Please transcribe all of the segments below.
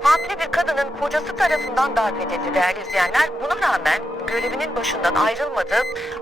Hamile bir kadının kocası tarafından darp edildi değerli izleyenler. Buna rağmen görevinin başından ayrılmadı.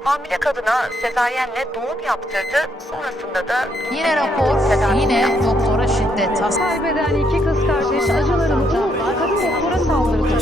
Hamile kadına sezaryenle doğum yaptırdı. Sonrasında da Yine rapor, yine doktora şiddet. Kaybeden iki kız kardeş acılarını unutmadan kadın doktora saldırdı.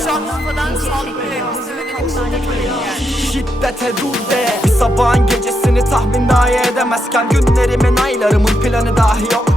Hastaneye geldi. Şiddete dur de Bir sabahın gecesini tahmin dahi edemezken Günlerimin aylarımın planı dahi yok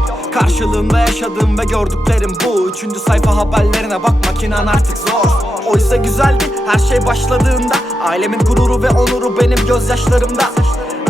Karşılığında yaşadığım ve gördüklerim bu. Üçüncü sayfa haberlerine bakmak inan artık zor. Oysa güzeldi her şey başladığında Ailemin gururu ve onuru benim gözyaşlarımda.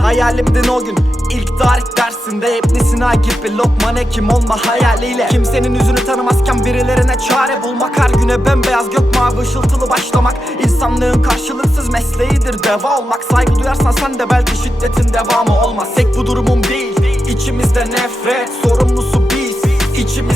Hayalimdin o gün ilk tarih dersinde İbn Sina gibi Lokman Hekim olma hayaliyle. Kimsenin yüzünü tanımazken birilerine çare bulmak Her güne bembeyaz gök mavi ışıltılı başlamak. İnsanlığın karşılıksız mesleğidir deva olmak. Saygı duyarsan sen de belki şiddetin devamı olmaz. Tek bu durumum değil İçimizde nefret biz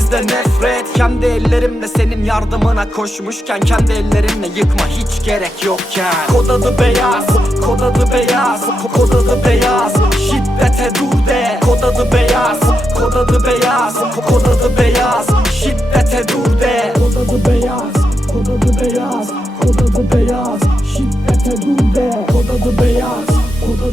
İçimizde nefret Kendi ellerimle senin yardımına koşmuşken Kendi ellerimle yıkma hiç gerek yokken Kod adı beyaz, kod adı beyaz Kod adı beyaz, şiddete dur de Kod adı beyaz, kod adı beyaz Kod adı beyaz, şiddete dur de Kod adı beyaz, kod adı beyaz Kod adı beyaz, şiddete dur de Kod adı beyaz, kod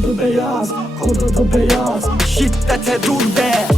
adı beyaz Kod adı beyaz, şiddete dur de